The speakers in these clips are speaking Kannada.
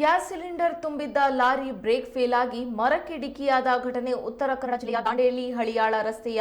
ಗ್ಯಾಸ್ ಸಿಲಿಂಡರ್ ತುಂಬಿದ್ದ ಲಾರಿ ಬ್ರೇಕ್ ಫೇಲ್ ಆಗಿ ಮರಕ್ಕೆ ಡಿಕ್ಕಿಯಾದ ಘಟನೆ ಉತ್ತರ ಕನ್ನಡ ಜಿಲ್ಲೆಯ ದಾಂಡೇಲಿ, ಹಳಿಯಾಳ ರಸ್ತೆಯ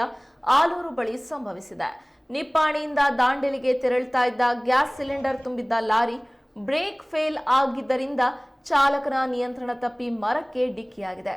ಆಲೂರು ಬಳಿ ಸಂಭವಿಸಿದೆ. ನಿಪ್ಪಾಣಿಯಿಂದ ದಾಂಡೇಲಿಗೆ ತೆರಳುತ್ತಾ ಇದ್ದ ಗ್ಯಾಸ್ ಸಿಲಿಂಡರ್ ತುಂಬಿದ್ದ ಲಾರಿ ಬ್ರೇಕ್ ಫೇಲ್ ಆಗಿದ್ದರಿಂದ ಚಾಲಕನ ನಿಯಂತ್ರಣ ತಪ್ಪಿ ಮರಕ್ಕೆ ಡಿಕ್ಕಿಯಾಗಿದೆ.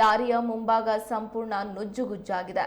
ಲಾರಿಯ ಮುಂಭಾಗ ಸಂಪೂರ್ಣ ನುಜ್ಜುಗುಜ್ಜಾಗಿದೆ.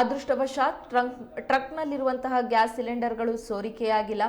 ಅದೃಷ್ಟವಶಾತ್ ಟ್ರಂಕ್, ಟ್ರಕ್ನಲ್ಲಿರುವಂತಹ ಗ್ಯಾಸ್ ಸಿಲಿಂಡರ್ಗಳು ಸೋರಿಕೆಯಾಗಿಲ್ಲ.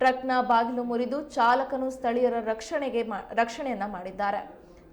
ಟ್ರಕ್ನ ಬಾಗಿಲು ಮುರಿದು ಚಾಲಕನು ಸ್ಥಳೀಯರ ರಕ್ಷಣೆಗೆ ರಕ್ಷಣೆಯನ್ನ ಮಾಡಿದ್ದಾರೆ.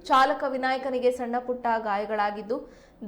ಚಾಲಕ ವಿನಾಯಕನಿಗೆ ಸಣ್ಣ ಪುಟ್ಟ ಗಾಯಗಳಾಗಿದ್ದು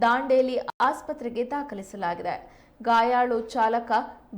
ದಾಂಡೇಲಿ ಆಸ್ಪತ್ರೆಗೆ ದಾಖಲಿಸಲಾಗಿದೆ. ಗಾಯಾಳು ಚಾಲಕ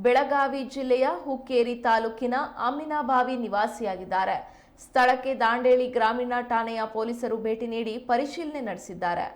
ಬೆಳಗಾವಿ ಜಿಲ್ಲೆಯ ಹುಕ್ಕೇರಿ ತಾಲೂಕಿನ ಅಮ್ಮಿನಾಬಾವಿ ನಿವಾಸಿಯಾಗಿದ್ದಾರೆ. ಸ್ಥಳಕ್ಕೆ ದಾಂಡೇಲಿ ಗ್ರಾಮೀಣ ಠಾಣೆಯ ಪೊಲೀಸರು ಭೇಟಿ ನೀಡಿ ಪರಿಶೀಲನೆ ನಡೆಸಿದ್ದಾರೆ.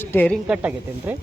ಸ್ಟೇರಿಂಗ್ ಕಟ್ ಆಗೈತೇನ್ರಿ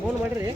ಫೋನ್ ಮಾಡ್ರಿ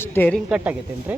ಸ್ಟೇರಿಂಗ್ ಕಟ್ ಆಗೈತೇನ್ರಿ?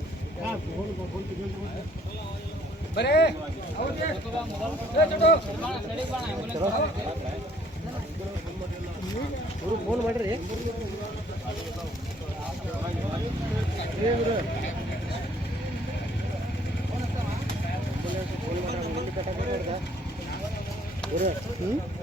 ಫೋನ್ ಮಾಡ್ರಿ.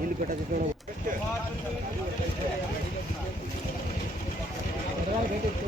ಇಲ್ಲಿ ಕಟ್ಟೈತಿ ನೋಡು